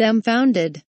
dumbfounded,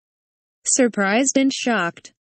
surprised and shocked.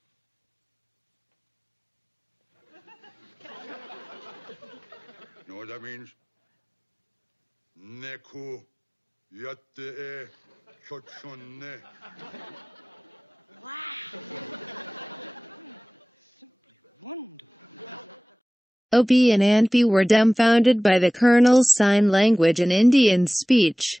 Opie and Anp were dumbfounded by the Colonel's sign language and Indian speech.